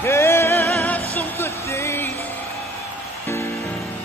Had some good days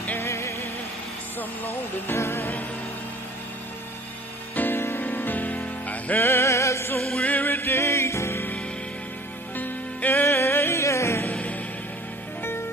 and some lonely nights. I had some weary days and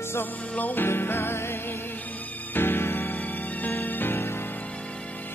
some lonely nights.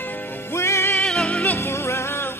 But when I look around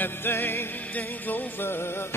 and think things over.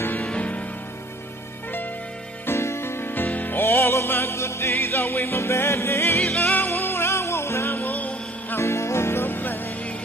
All of my good days outweigh my bad days. I won't, I won't, I won't, I won't complain.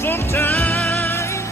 Sometimes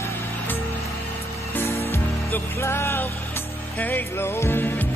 the clouds hang low.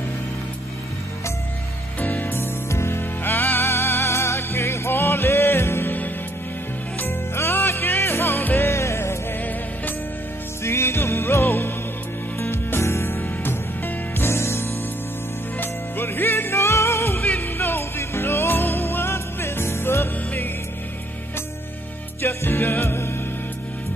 just does.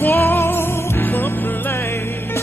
walk the plane.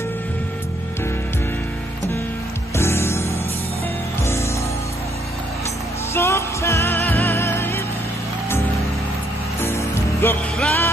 Sometimes the clouds.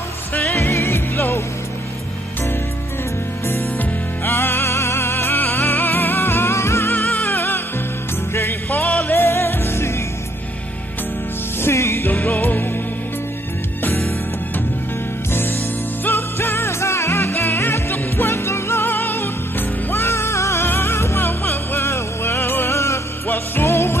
azul.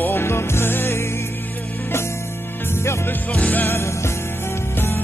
all the pain. Help me somebody.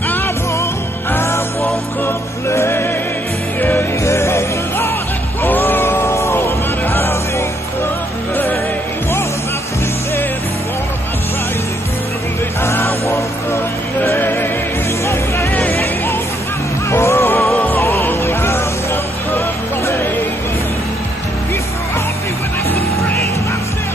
I won't, I won't complain.